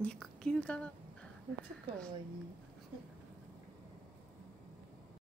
肉球がめっちゃ可愛い。